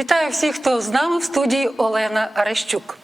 Вітаю всіх, хто з нами в студії Олена Арещук.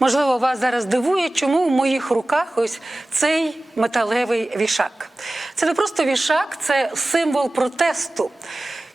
Можливо, вас зараз дивує, чому в моїх руках ось цей металевий вішак. Це не просто вішак, це символ протесту.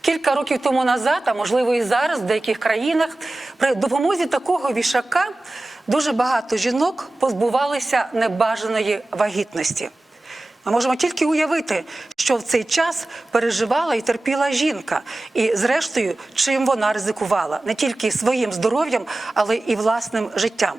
Кілька років тому назад, а можливо і зараз, в деяких країнах, при допомозі такого вішака дуже багато жінок позбувалися небажаної вагітності. Ми можемо тільки уявити, що в цей час переживала і терпіла жінка, і, зрештою, чим вона ризикувала не тільки своїм здоров'ям, але і власним життям.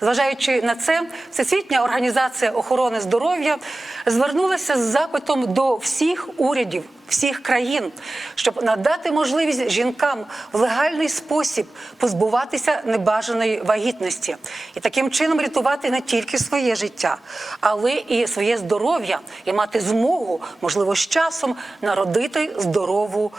Зважаючи на це, Всесвітня організація охорони здоров'я звернулася з запитом до всіх урядів, всіх країн, щоб надати можливість жінкам в легальний спосіб позбуватися небажаної вагітності і таким чином рятувати не тільки своє життя, але і своє здоров'я і мати змогу, можливо, з часом народити здорову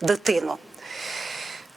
дитину.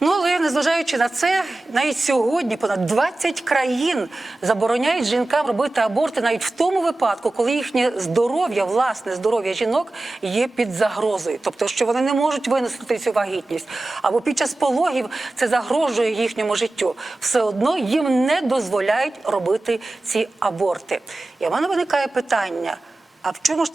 Ну, але незважаючи на це, навіть сьогодні понад 20 країн забороняють жінкам робити аборти навіть в тому випадку, коли їхнє здоров'я, власне здоров'я жінок є під загрозою, тобто, що вони не можуть виносити цю вагітність, або під час пологів це загрожує їхньому життю. Все одно їм не дозволяють робити ці аборти. І в мене виникає питання: а в чому ж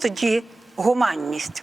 тоді гуманність?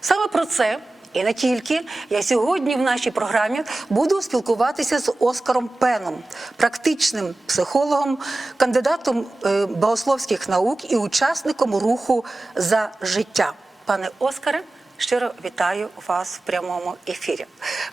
Саме про це. І не тільки я сьогодні в нашій програмі буду спілкуватися з Оскаром Пеном, практичним психологом, кандидатом е, богословських наук і учасником руху за життя. Пане Оскаре, щиро вітаю вас в прямому ефірі.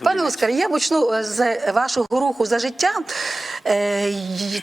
Пане Оскар, я почну е, з вашого руху за життя. Е,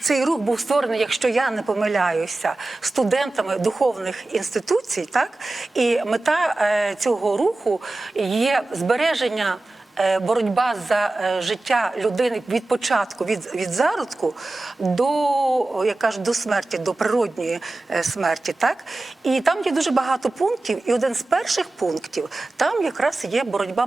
Цей рух був створений, якщо я не помиляюся, студентами духовних інституцій. Так і мета е, цього руху є збереження. Е, Боротьба за е, життя людини від початку, від, від зародку до як кажуть, до смерті, до природньої е, смерті, так і там є дуже багато пунктів. І один з перших пунктів там якраз є боротьба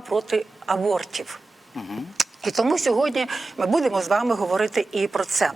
проти абортів. І тому сьогодні ми будемо з вами говорити і про це.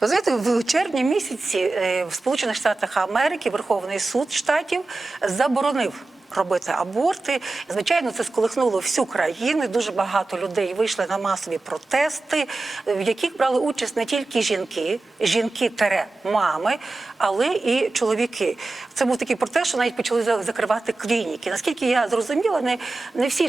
Ви знаєте, в червні місяці в Сполучених Штатах Америки Верховний суд штатів заборонив. Робити аборти, звичайно, це сколихнуло всю країну. Дуже багато людей вийшли на масові протести, в яких брали участь не тільки жінки, жінки тере мами, але і чоловіки. Це був такий протест, що навіть почали закривати клініки. Наскільки я зрозуміла, не, не всі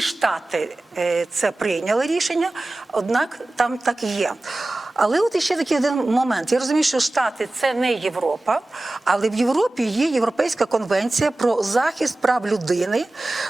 штати е, це прийняли рішення, однак там так є. Але от іще такий один момент. Я розумію, що Штати це не Європа, але в Європі є Європейська конвенція про захист прав людини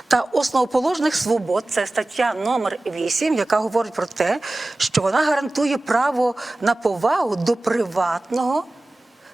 та основоположних свобод. Це стаття номер 8, яка говорить про те, що вона гарантує право на повагу до приватного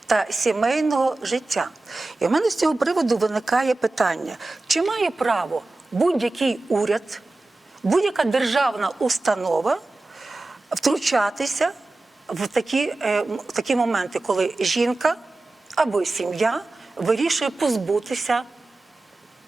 та сімейного життя. І в мене з цього приводу виникає питання: чи має право будь-який уряд, будь-яка державна установа втручатися в такі, е, в такі моменти, коли жінка або сім'я вирішує позбутися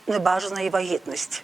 небажаної вагітності?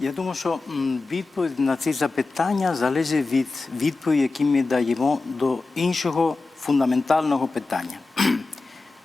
Я думаю, що відповідь на ці запитання залежить від відповіді, які ми даємо до іншого фундаментального питання.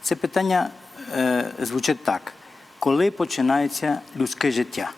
Це питання е, звучить так: коли починається людське життя?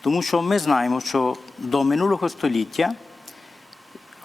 Тому що ми знаємо, що до минулого століття,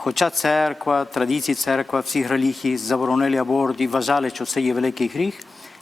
хоча церква, традиції церква, всі релігії заборонили аборт і вважали, що це є великий гріх,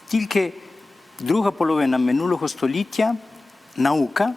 тільки друга половина минулого століття наука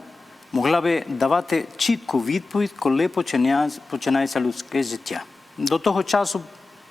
могла би давати чітку відповідь, коли починає- починається людське життя. До того часу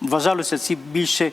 вважалося ці більше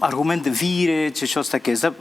аргумент віри чи щось таке. Е,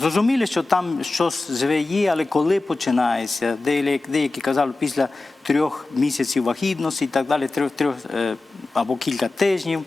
Зрозуміли, що там щось живе є, але коли починається, деякі, казали після трьох місяців вагітності і так далі, трьох, трьох е, або кілька тижнів.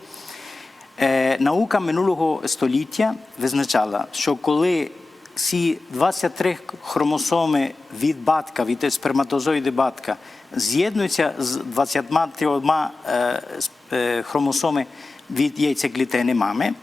Е, наука минулого століття визначала, що коли ці 23 хромосоми від батька, від сперматозоїди батька, з'єднуються з 23 е, с- е, хромосоми від яйцеклітини мами,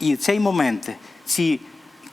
і в цей момент ці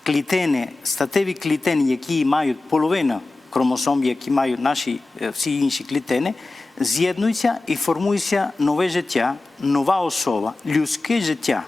клітини, статеві клітини, які мають половину хромосом, які мають наші всі інші клітини, з'єднуються і формується нове життя, нова особа, людське життя.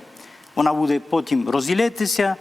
Вона буде потім розділитися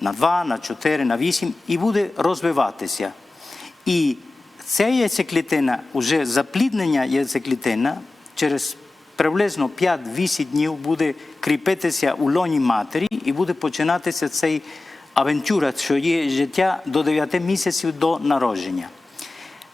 на 2, на 4, на 8 і буде розвиватися. І Ця яйцеклітина, уже запліднення яйцеклітина через приблизно 5-8 днів буде кріпитися у лоні матері і буде починатися цей авантюра, що є життя до 9 місяців до народження.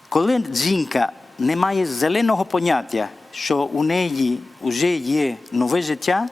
Коли жінка не має зеленого поняття, що у неї вже є нове життя,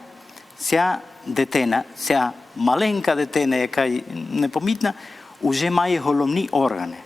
ця дитина, ця маленька дитина, яка непомітна, вже має головні органи.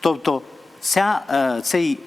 Тобто ця, е, цей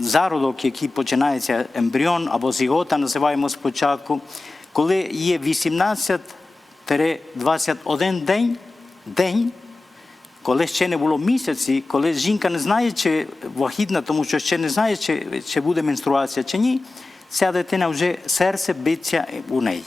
зародок, який починається ембріон або зігота, називаємо спочатку, коли є 18-21 день, день, коли ще не було місяці, коли жінка не знає, чи вагітна, тому що ще не знає, чи, чи буде менструація чи ні, ця дитина вже серце биться у неї.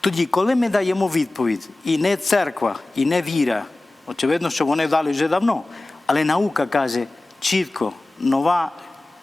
Тоді, коли ми даємо відповідь, і не церква, і не віра, очевидно, що вони дали вже давно, але наука каже чітко, нова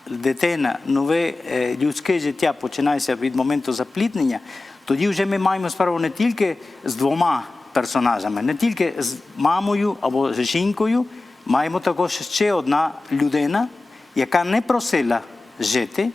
дитина, нове людське життя починається від моменту запліднення, тоді вже ми маємо справу не тільки з двома персонажами, не тільки з мамою або з жінкою, маємо також ще одна людина, яка не просила жити,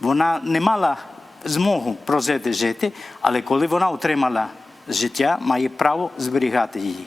вона не мала змогу прожити жити, але коли вона отримала життя, має право зберігати її.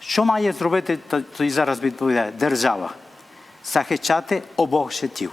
Що має зробити, то і зараз відповідає держава? Захищати обох життів.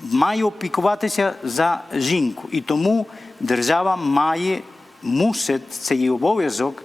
Має опікуватися за жінку. І тому держава має, мусить цей обов'язок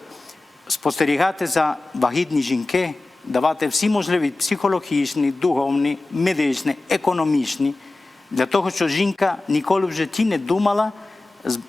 спостерігати за вагітні жінки, давати всі можливі психологічні, духовні, медичні, економічні, для того, щоб жінка ніколи в житті не думала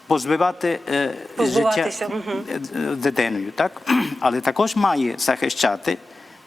позбивати е, життя е, дитиною. Так? Але також має захищати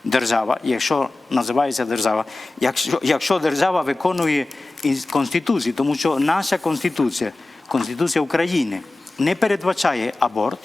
держава, якщо називається держава, якщо, якщо держава виконує із Конституції, тому що наша Конституція, Конституція України, не передбачає аборт,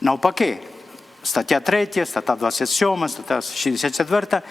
навпаки, стаття 3, стаття 27, стаття 64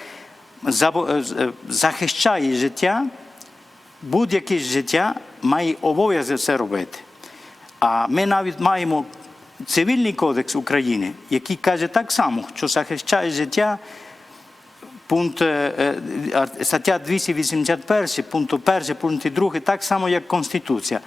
забо- е, е, захищає життя, будь-яке життя має обов'язок це робити. А ми навіть маємо цивільний кодекс України, який каже так само, що захищає життя. Пункт, е, е, стаття 281, пункт 1, пункт 2, так само, як Конституція.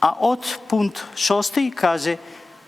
А от пункт 6 каже,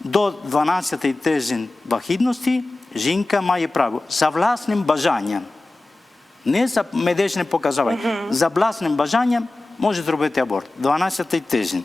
до 12 тиждень вагітності жінка має право за власним бажанням, не за медичним показанням, за власним бажанням може зробити аборт. 12 тиждень.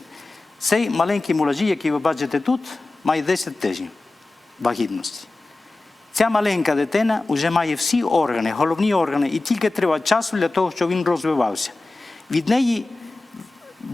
Цей маленький муладжі, який ви бачите тут, має 10 тижнів вагітності. Ця маленька дитина вже має всі органи, головні органи, і тільки треба часу для того, щоб він розвивався. Від неї,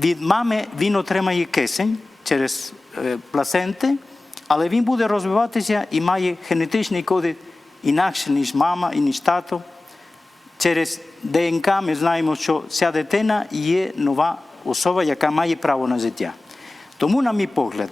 від мами, він отримає кисень через е, плаценти, але він буде розвиватися і має генетичний код інакше, ніж мама і ніж тато. Через ДНК ми знаємо, що ця дитина є нова особа, яка має право на життя. Тому, на мій погляд,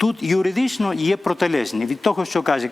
тут юридично є протилежні від того, що каже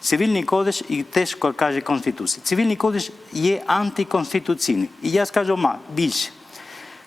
цивільний кодекс і те, що каже Конституція. Цивільний кодекс є антиконституційний. І я скажу ма, більше.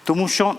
Тому що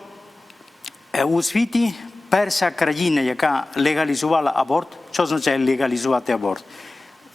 е, у світі перша країна, яка легалізувала аборт, що означає легалізувати аборт?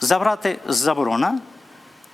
Забрати заборона,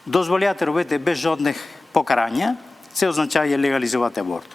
дозволяти робити без жодних покарання, це означає легалізувати аборт.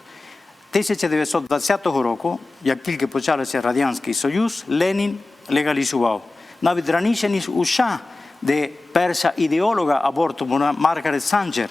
1920 року, як тільки почався Радянський Союз, Ленін легалізував. Навіть раніше, ніж у США, де перша ідеолога аборту була Маргарет Санджер,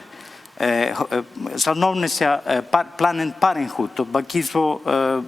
е, е, засновниця е, Planned Parenthood, то батьківство, е,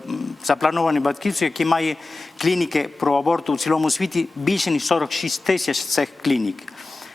заплановане батьківство, яке має клініки про аборт у цілому світі більше ніж 46 тисяч цих клінік.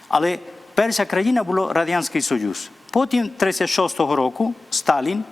Але перша країна була Радянський Союз. Потім 36-го року Сталін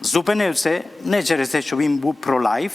зупинив це не через те, що він був про-лайф,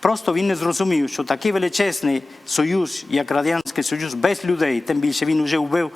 просто він не зрозумів, що такий величезний союз, як Радянський Союз, без людей, тим більше він вже вбив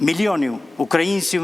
мільйонів українців,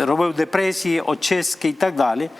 робив депресії, очистки і так далі,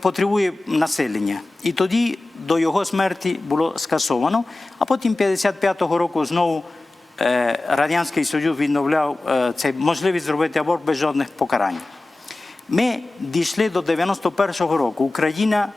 потребує населення. І тоді до його смерті було скасовано, а потім 55-го року знову е, Радянський Союз відновляв е, це можливість зробити аборт без жодних покарань. Ми дійшли до 91-го року. Україна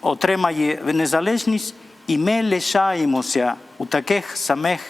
отримає незалежність, і ми лишаємося у таких самих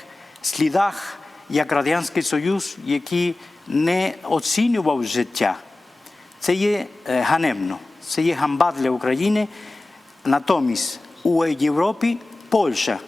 слідах, як Радянський Союз, які не оцінював життя. Це є е, ганебно, це є ганьба для України. Натомість у Європі Польща,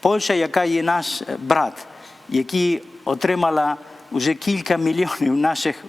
Польща, яка є наш е, брат, який отримала вже кілька мільйонів наших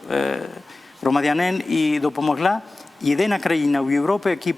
громадянин і допомогла. Єдина країна в Європі, яка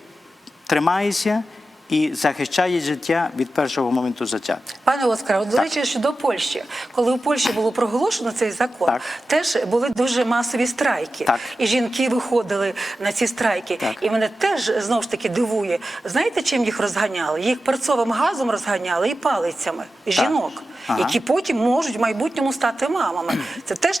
тримається і захищає життя від першого моменту зачаття. Пане Оскаре, от, до речі, щодо Польщі, коли у Польщі було проголошено цей закон, Так. теж були дуже масові страйки. Так. І жінки виходили на ці страйки. Так. І мене теж знову ж таки дивує. Знаєте, чим їх розганяли? Їх перцовим газом розганяли і палицями жінок, Ага. які потім можуть в майбутньому стати мамами. Це теж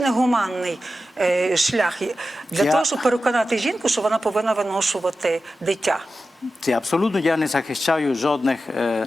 негуманний е, шлях для Я- того, щоб переконати жінку, що вона повинна виношувати дитя. Це абсолютно я не захищаю жодних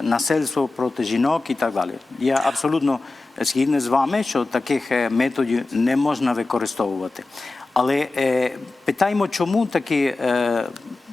насильств проти жінок і так далі. Я абсолютно згідний з вами, що таких методів не можна використовувати. Але е, питаємо, чому такі е,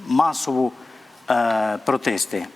масові е, протести?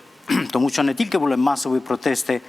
Тому що не тільки були масові протести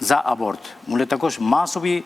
за аборт, були також масові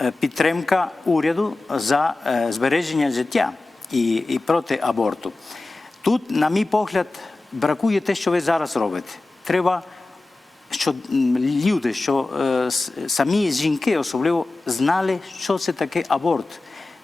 е, підтримка уряду за е, збереження життя і, і проти аборту. Тут, на мій погляд, бракує те, що ви зараз робите. Треба, щоб люди, що е, самі жінки особливо знали, що це таке аборт.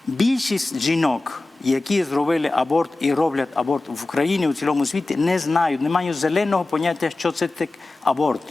Більшість жінок, які зробили аборт і роблять аборт в Україні у цілому світі, не знають, не мають зеленого поняття, що це таке аборт.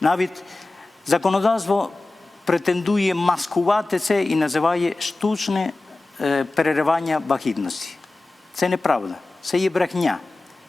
Навіть законодавство претендує маскувати це і називає штучне е, переривання вагітності. Це неправда, це є брехня.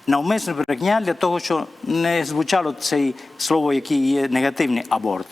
Навмисно брехня для того, щоб не звучало це слово, яке є негативний аборт.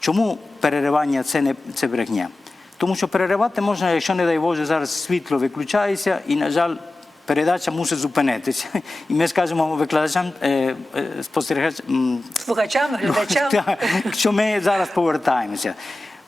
Чому переривання це не це брехня? Тому що переривати можна, якщо, не дай Боже, зараз світло виключається, і, на жаль, передача мусить зупинитися. І ми скажемо викладачам, е, е, спостерігачам, Слухачам, глядачам. що ми зараз повертаємося.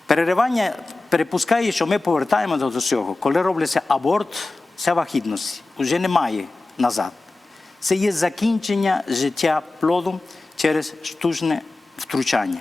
Переривання перепускає, що ми повертаємося до цього. Коли робиться аборт, ця вагітність вже немає назад. Це є закінчення життя плодом через штучне втручання.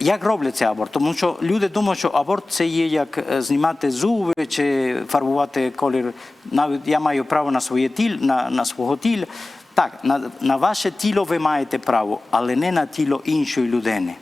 Як робляться аборт? Тому що люди думають, що аборт це є як е, знімати зуби чи фарбувати колір. Навіть я маю право на своє тіло, на, на свого тіла. Так, на, на ваше тіло ви маєте право, але не на тіло іншої людини.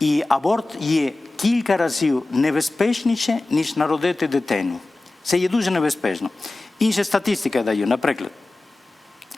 І аборт є кілька разів небезпечніше, ніж народити дитину. Це є дуже небезпечно. Інша статистика даю, наприклад.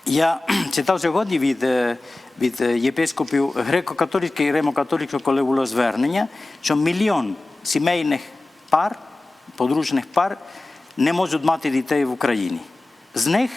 Я читав сьогодні від, від єпископів греко-католицьких і римо-католицьких, коли було звернення, що мільйон сімейних пар, подружних пар, не можуть мати дітей в Україні. З них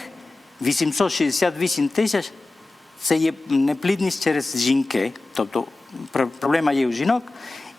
868 тисяч це є неплідність через жінки, тобто проблема є у жінок,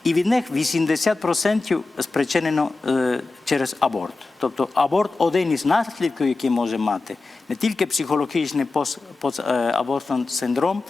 і від них 80% спричинено е, через аборт. Тобто аборт один із наслідків, який може мати не тільки психологічний пост- постабортний синдром,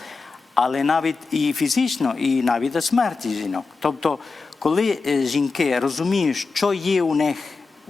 але навіть і фізично, і навіть смерті жінок. Тобто, коли е, жінки розуміють, що є у них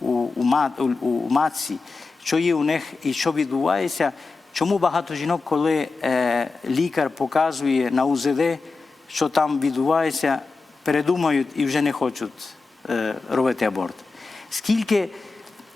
у, у, мат, у, у матці, що є у них і що відбувається, чому багато жінок, коли е, лікар показує на УЗД, що там відбувається, передумають і вже не хочуть е, робити аборт. Скільки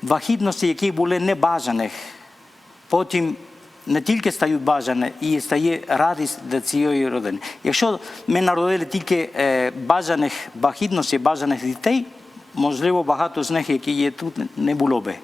вагітностей, які були небажаних, потім не тільки стають бажані, і стає радість для цієї родини. Якщо ми народили тільки е, бажаних вагітностей, бажаних дітей, можливо, багато з них, які є тут, не було би.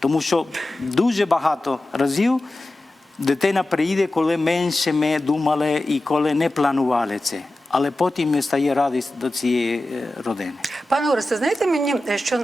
Тому що дуже багато разів дитина приїде, коли менше ми думали і коли не планували це. Але потім стає радість до цієї е, родини. Пане Оресте, знаєте мені, е, що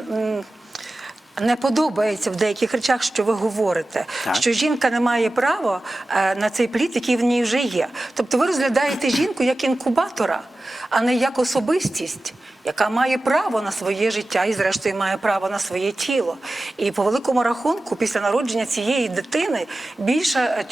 не подобається в деяких речах, що ви говорите, Так. що жінка не має права е, на цей плід, який в ній вже є. Тобто ви розглядаєте жінку як інкубатора, а не як особистість. Яка має право на своє життя і, зрештою, має право на своє тіло. І по великому рахунку, після народження цієї дитини, більша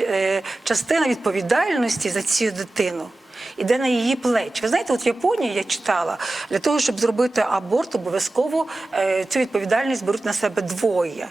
частина відповідальності за цю дитину іде на її плечі. Ви знаєте, от в Японії я читала, для того, щоб зробити аборт, обов'язково е, цю відповідальність беруть на себе двоє.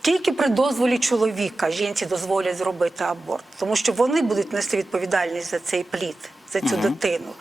Тільки при дозволі чоловіка жінці дозволять зробити аборт, тому що вони будуть нести відповідальність за цей плід, за цю дитину.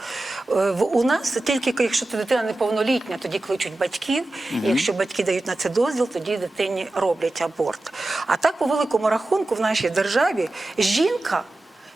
Е, У нас тільки якщо та дитина неповнолітня, тоді кличуть батьків. І якщо батьки дають на це дозвіл, тоді дитині роблять аборт. А так, по великому рахунку, в нашій державі жінка.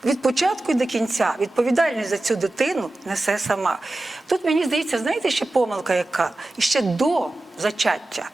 Від початку і до кінця відповідальність за цю дитину несе сама. Тут мені здається, знаєте, ще помилка, яка ще до зачаття.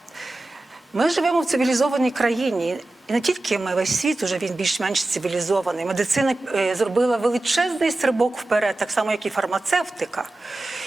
Ми живемо в цивілізованій країні. І не тільки ми, весь світ уже він більш-менш цивілізований. Медицина е, зробила величезний стрибок вперед, так само, як і фармацевтика.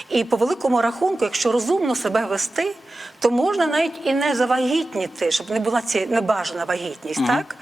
І по великому рахунку, якщо розумно себе вести, то можна навіть і не завагітніти, щоб не була ця небажана вагітність, так?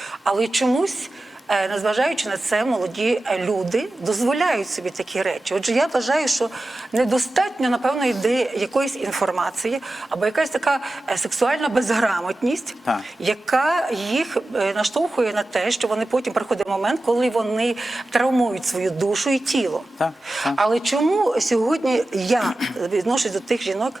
Але чомусь. Е, Незважаючи на це, молоді е, люди дозволяють собі такі речі. Отже, я вважаю, що недостатньо, напевно, йде якоїсь інформації або якась така е, сексуальна безграмотність, Так. яка їх наштовхує на те, що вони потім приходить момент, коли вони травмують свою душу і тіло. Так, так. Але чому сьогодні я відношусь до тих жінок,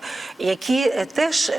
які теж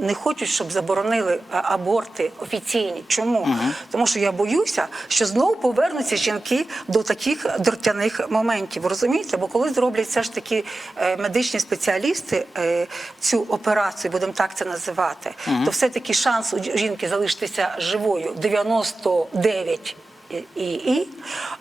не хочуть, щоб заборонили аборти офіційні? Чому? Тому що я боюся, що знову повернуться жінки до таких дротяних моментів. Розумієте? Бо коли зроблять все ж таки е, медичні спеціалісти е, цю операцію, будемо так це називати, то все-таки шанс у жінки залишитися живою 99 і, і, і,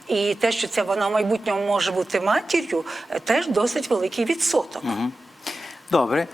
і те, що це вона в майбутньому може бути матір'ю, е, теж досить великий відсоток. Добре.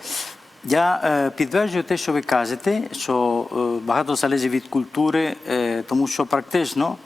Я е, підтверджую те, що ви кажете, що е, багато залежить від культури, е, тому що практично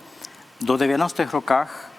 до 90-х роках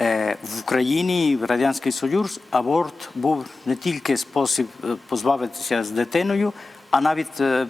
е, в Україні і в Радянський Союз аборт був не тільки спосіб е, позбавитися з дитиною, а навіть е,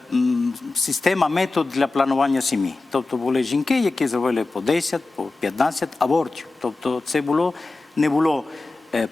система, метод для планування сім'ї. Тобто були жінки, які зробили по 10, по 15 абортів. Тобто це було не було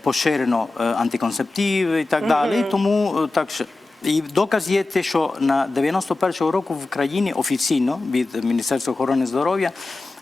поширено антиконцептив і так далі. Тому е, так що. І доказ є те, що на 91-го року в країні офіційно від Міністерства охорони здоров'я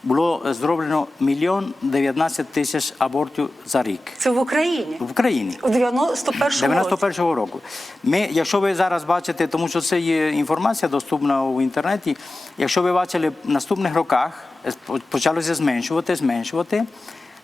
було зроблено мільйон 19 тисяч абортів за рік Це в Україні в Україні. у 91-му році. 91-го року. Ми, якщо ви зараз бачите, тому що це є інформація доступна в інтернеті. Якщо ви бачили в наступних роках, е, почалося зменшувати, зменшувати.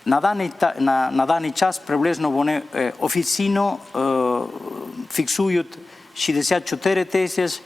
На даний, на, на даний час приблизно вони е, офіційно е, фіксують 64 тисяч,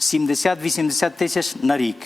70-80 тисяч на рік.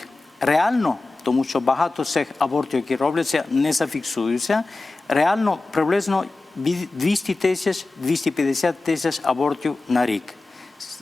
Реально, тому що багато цих абортів, які робляться, не зафіксуються. Реально приблизно 200 тисяч, 250 тисяч абортів на рік.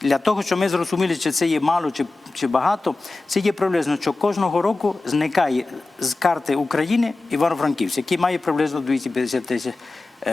Для того, щоб ми зрозуміли, чи це є мало, чи, чи багато, це є приблизно, що кожного року зникає з карти України Івано-Франківськ, який має приблизно 250 тисяч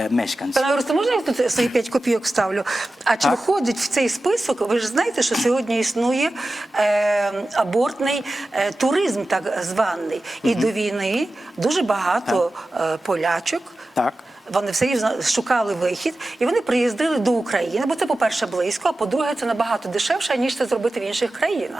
мешканців. Пане Оресте, можна я тут свої 5 копійок ставлю? А чи виходить в цей список? Ви ж знаєте, що сьогодні існує е, абортний е, туризм, так званий. І до війни дуже багато е, полячок. Так. Вони все рівно шукали вихід, і вони приїздили до України, бо це, по-перше, близько, а по-друге, це набагато дешевше, ніж це зробити в інших країнах.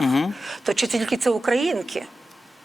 То чи тільки це українки?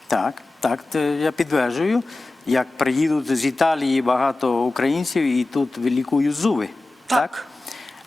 Так, так, я підтверджую. Як приїдуть з Італії багато українців і тут лікують зуби. Так.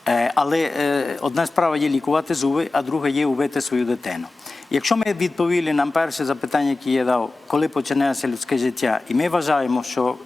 Е, Але е, одна справа є лікувати зуби, а друга є убити свою дитину. Якщо ми відповіли на перше запитання, яке я дав, коли починається людське життя, і ми вважаємо, що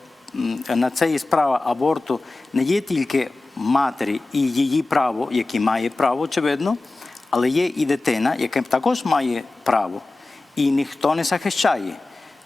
на це є справа аборту не є тільки матері і її право, яке має право, очевидно, але є і дитина, яка також має право, і ніхто не захищає.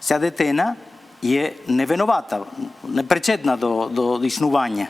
Ця дитина є невинувата, непричетна до, до існування.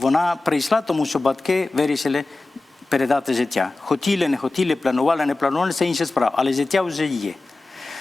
Вона прийшла, тому що батьки вирішили передати життя. Хотіли, не хотіли, планували, не планували, це інша справа, але життя вже є.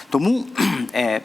Тому е,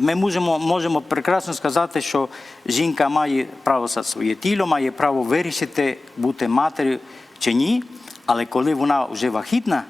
ми можемо, можемо прекрасно сказати, що жінка має право за своє тіло, має право вирішити, бути матір'ю чи ні. Але коли вона вже вагітна,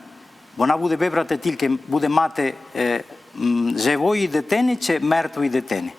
вона буде вибрати тільки буде мати е, живої дитини чи мертвої дитини.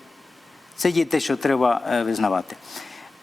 Це є те, що треба е, визнавати.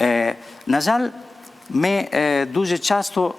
Е, на жаль, ми е, дуже часто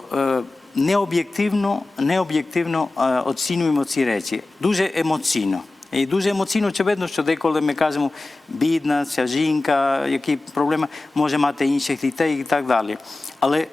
необ'єктивно, необ'єктивно оцінюємо ці речі, дуже емоційно. І дуже емоційно очевидно, що деколи ми кажемо, бідна, ця жінка, які проблеми може мати інших дітей і так далі. Але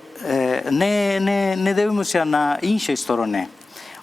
не, не, не дивимося на інші сторони.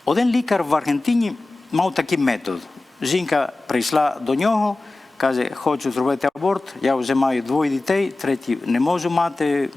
Один лікар в Аргентині мав такий метод. Жінка прийшла до нього, каже, хочу зробити аборт, я вже маю двоє дітей, третій не можу мати,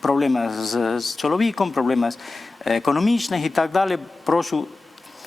проблема з, з чоловіком, проблема з- економічних і так далі. Прошу.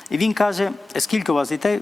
І він каже, скільки у вас дітей?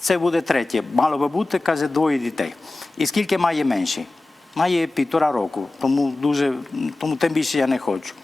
Це буде третє. Мало би бути, каже, двоє дітей. І скільки має менший? Має півтора року, тому дуже, тому тим більше я не хочу.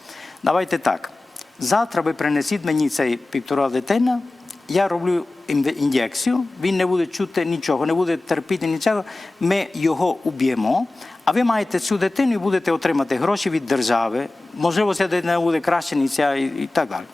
Давайте так. Завтра ви принесіть мені цей півтора дитина, я роблю ін'єкцію, він не буде чути нічого, не буде терпіти нічого. Ми його уб'ємо, а ви маєте цю дитину і будете отримати гроші від держави. Можливо, ця дитина буде краще, ніж ця і, так далі.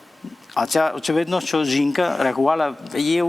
А ця, очевидно, що жінка реагувала, є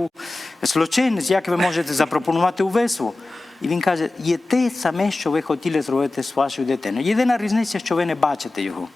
злочинець, як ви можете запропонувати убивство. І він каже, є те саме, що ви хотіли зробити з вашою дитиною. Єдина різниця, що ви не бачите його.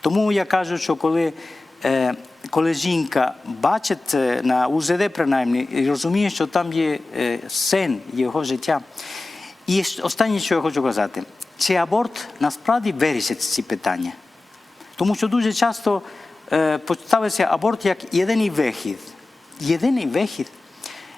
Тому я кажу, що коли, е, коли жінка бачить е, на УЗД, принаймні, і розуміє, що там є син його життя. І останнє, що я хочу казати, чи аборт насправді вирішить ці питання? Тому що дуже часто поставиться аборт як єдиний вихід. Єдиний вихід.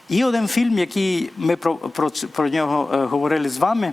Є один фільм, який ми про, про, про нього говорили з вами.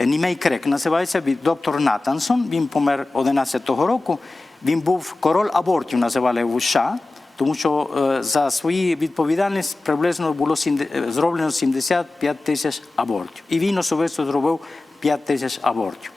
Німей крик називається доктор Натансон. Він помер 11-го року. Він був король абортів, називали в США, тому що е, за свою відповідальність приблизно було е, зроблено 75 тисяч абортів. І він особисто зробив 5 тисяч абортів.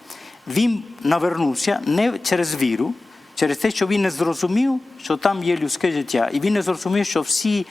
Він навернувся не через віру, через те, що він не зрозумів, що там є людське життя. І він не зрозумів, що всі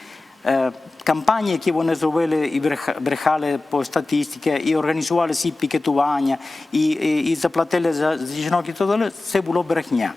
е, кампанії, які вони зробили, і брехали по статистиці, і організували всі пікетування, і, і, і заплатили за жінок і так далі, це було брехня.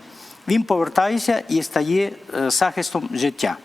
Він повертається і стає е, захистом життя.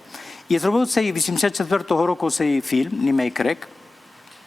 І зробив цей 84-го року цей фільм «Німей крик».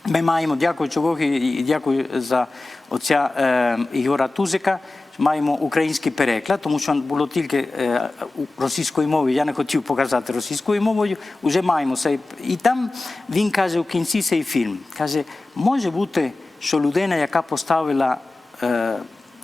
Ми маємо, дякуючи Богу, і дякую за отця е, Ігора Тузика. Маємо український переклад, тому що було тільки е, російською мовою. Я не хотів показати російською мовою. Уже маємо цей. І там він каже в кінці цей фільм: каже, може бути, що людина, яка поставила е,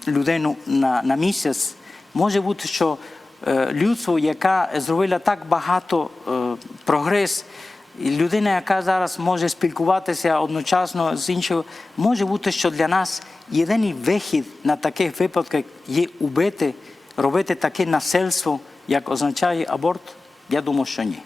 людину на, на місяць, може бути, що е, людство, яка зробила так багато е, прогрес. Людина, яка зараз може спілкуватися одночасно з іншою, може бути, що для нас єдиний вихід на таких випадках є убити, робити таке насильство, як означає аборт. Я думаю, що ні.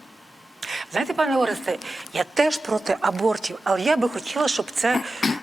Знаєте, пане Оресте, я теж проти абортів, але я би хотіла, щоб це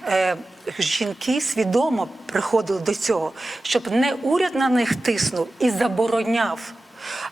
е, жінки свідомо приходили до цього, щоб не уряд на них тиснув і забороняв.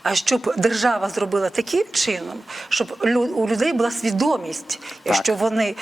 А щоб держава зробила таким чином, щоб у людей була свідомість, якщо вони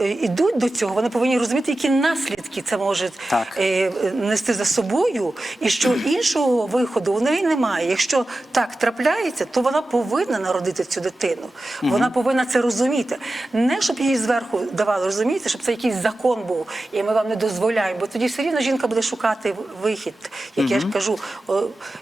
е, йдуть до цього, вони повинні розуміти, які наслідки це може Так. е, е, нести за собою, і що іншого виходу у неї немає. Якщо так трапляється, то вона повинна народити цю дитину. Вона повинна це розуміти. Не щоб їй зверху давали розуміти, щоб це якийсь закон був, і ми вам не дозволяємо, бо тоді все рівно жінка буде шукати вихід. Як я ж кажу,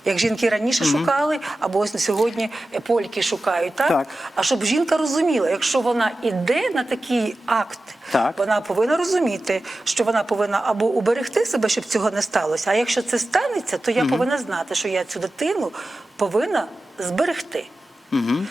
як жінки раніше шукали, або ось на сьогодні польки шукають, так? Так. А щоб жінка розуміла, якщо вона іде на такий акт, Так. вона повинна розуміти, що вона повинна або уберегти себе, щоб цього не сталося. А якщо це станеться, то я повинна знати, що я цю дитину повинна зберегти.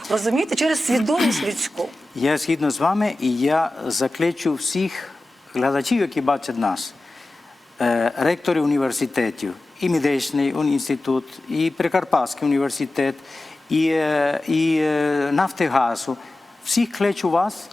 Розумієте, через свідомість людську. Я згідно з вами, і я закличу всіх глядачів, які бачать нас, е, ректорів університетів, і медичний інститут, і Прикарпатський університет, і, і Нафтигазу. Всіх кличу вас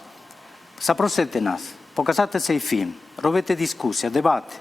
запросити нас, показати цей фільм, робити дискусію, дебати.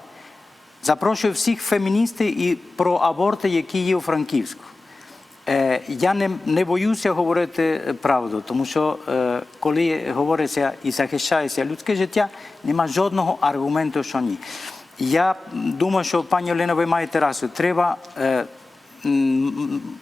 Запрошую всіх феміністів і про аборти, які є у Франківську. Я не, не боюся говорити правду, тому що е, коли говориться і захищається людське життя, нема жодного аргументу, що ні. Я думаю, що пані Олена, ви маєте рацію. Треба е,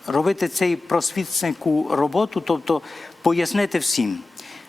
робити цей просвітницьку роботу, тобто пояснити всім.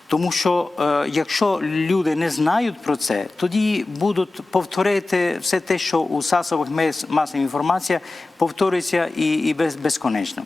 Тому що е, якщо люди не знають про це, тоді будуть повторити все те, що у засобах масової інформації повторюється і, і без, безконечно.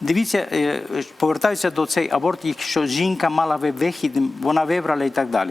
Дивіться, е, повертаюся до цей аборт, якщо жінка мала вихід, вона вибрала і так далі.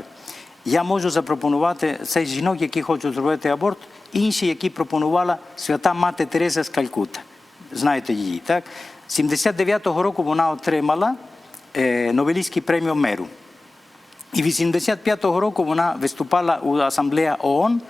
Я можу запропонувати цей жінок, які хочуть зробити аборт, інші, які пропонувала свята мати Тереза з Калькутта. Знаєте її, так? 79-го року вона отримала е, Нобелівську премію миру. І 85-го року вона виступала у Асамблеї ООН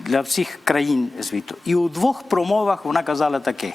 для всіх країн світу. І у двох промовах вона казала таке: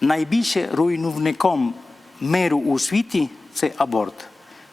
найбільше руйнівником миру у світі це аборт.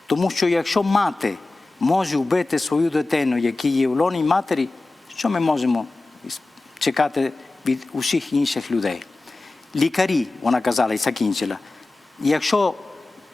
Тому що якщо мати може вбити свою дитину, яка є в лоні матері, що ми можемо чекати від усіх інших людей? Лікарі, вона казала і закінчила. Якщо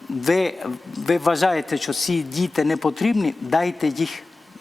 ви, ви вважаєте, що ці діти не потрібні, дайте їх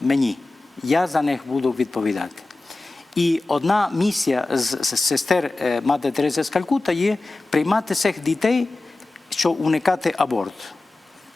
мені. Я за них буду відповідати. І одна місія з сестер е, Мати Терези з Калкута є приймати цих дітей, щоб уникати аборт.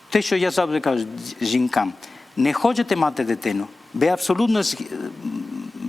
Те, що я завжди кажу жінкам, не хочете мати дитину, ви абсолютно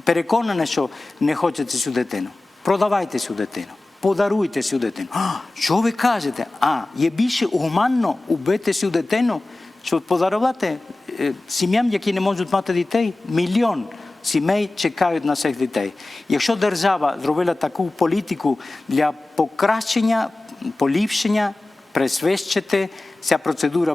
переконані, що не хочете цю дитину. Продавайте цю дитину, подаруйте цю дитину. А, що ви кажете? А, є більше гуманно убити цю дитину, щоб подарувати е, сім'ям, які не можуть мати дітей, мільйон сімей чекають на цих дітей. Якщо держава зробила таку політику для покращення, поліпшення, присвищити ця процедура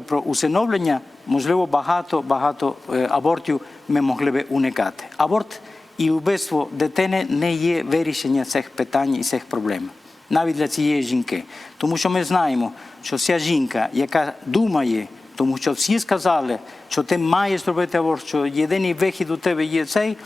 про усиновлення, можливо, багато багато е, абортів ми могли би уникати. Аборт і вбивство дитини не є вирішення цих питань і цих проблем. Навіть для цієї жінки. Тому що ми знаємо, що ця жінка, яка думає, тому що всі сказали, що ти маєш зробити аборт, що єдиний вихід у тебе є цей,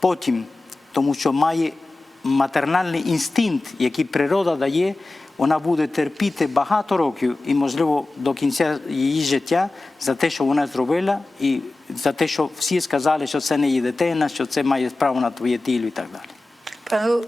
потім, тому що має матернальний інстинкт, який природа дає, вона буде терпіти багато років і, можливо, до кінця її життя за те, що вона зробила, і за те, що всі сказали, що це не є дитина, що це має право на твоє тіло і так далі.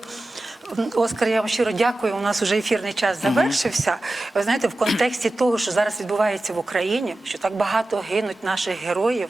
Оскар, я вам щиро дякую. У нас вже ефірний час завершився. Ви знаєте, в контексті того, що зараз відбувається в Україні, що так багато гинуть наших героїв.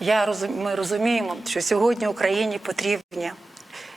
Я ми розуміємо, що сьогодні Україні потрібні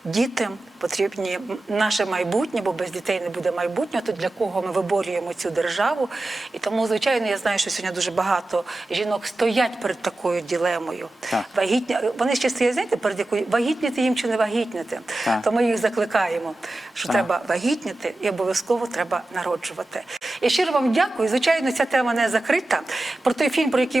діти, потрібні наше майбутнє, бо без дітей не буде майбутнього. То для кого ми виборюємо цю державу? І тому, звичайно, я знаю, що сьогодні дуже багато жінок стоять перед такою ділемою. Так. Вагітня, вони ще стоять, знаєте, перед якою вагітніти їм чи не вагітніти. Так. То ми їх закликаємо, що Так. треба вагітніти і обов'язково треба народжувати. Я щиро вам дякую. Звичайно, ця тема не закрита. Про той фільм, про який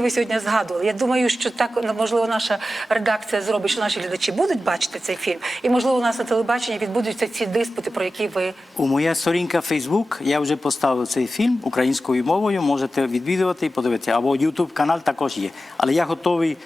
ви сьогодні згадували. Я думаю, що так можливо наша редакція зробить, що наші глядачі будуть бачити цей фільм. І можливо, у нас на телебаченні відбудуться ці диспути, про які ви У моя сторінка Facebook я вже поставив цей фільм українською мовою. Можете відвідувати і подивитися. Або YouTube канал також є. Але я готовий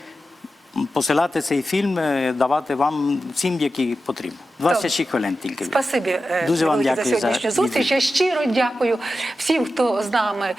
посилати цей фільм, е, давати вам всім, які потрібно. 26 хвилин тільки. Спасибі е, Дуже вам дякую за сьогоднішню зустріч. Я щиро дякую всім, хто з нами.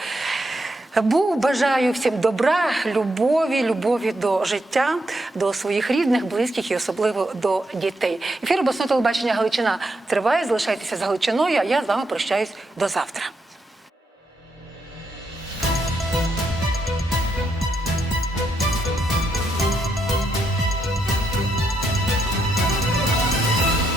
Був бажаю всім добра, любові, любові до життя, до своїх рідних, близьких і особливо до дітей. Ефір обласного телебачення Галичина триває. Залишайтеся з Галичиною. А я з вами прощаюсь до завтра.